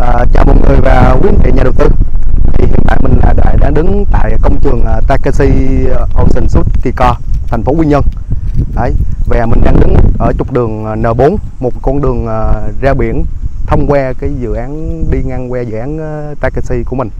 À, chào mọi người và quý anh chị nhà đầu tư. Thì hiện tại mình đã, đã đứng tại công trường à, Takashi à, Ocean Suit Kiko thành phố Quy Nhơn. Đấy, và mình đang đứng ở trục đường à, N4 một con đường ra biển thông qua cái dự án đi ngang qua dự án Takashi của mình.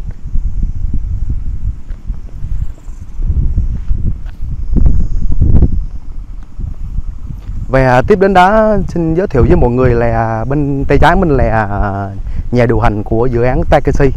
Và tiếp đến đó xin giới thiệu với mọi người là bên tay trái mình là à, nhà điều hành của dự án Takashi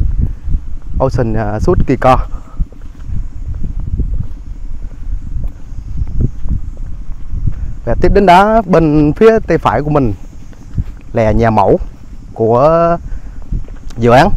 Ocean à, Suit Kiko Và tiếp đến đó bên phía tay phải của mình là nhà mẫu của dự án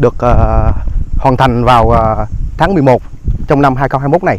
được uh, hoàn thành vào uh, tháng 11 trong năm 2021 này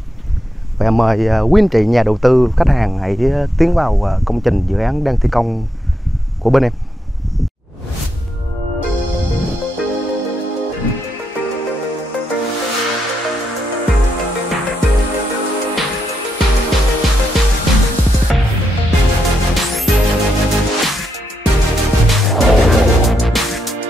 và mời à, quý anh chị nhà đầu tư, khách hàng hãy à, tiến vào à, công trình dự án đang thi công của bên em.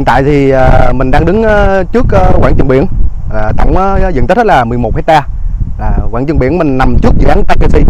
Hiện tại thì à, mình đang đứng à, trước à, quảng trường biển. Tổng diện tích là 11 hecta là quảng trường biển mình nằm trước dự án Takeshi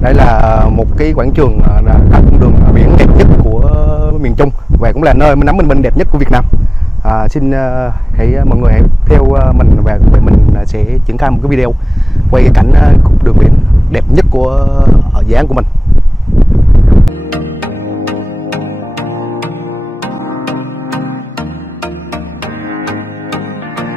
đây là một cái quảng trường các đường biển đẹp nhất của miền Trung và cũng là nơi nắm bình minh đẹp nhất của Việt Nam. À, xin hãy mọi người hãy theo mình và mình sẽ triển khai một cái video quay cái cảnh đường biển đẹp nhất của ở dự án của mình.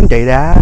Quý anh chị đã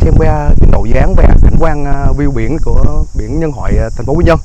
xem qua tiến độ dự án về cảnh quan à, view biển của biển nhân hội à, thành phố Quy Nhơn.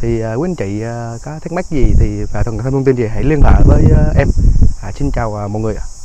Thì à, quý anh chị có thắc mắc gì thì và cần thêm thông tin gì hãy liên hệ với em. À, xin chào mọi người ạ.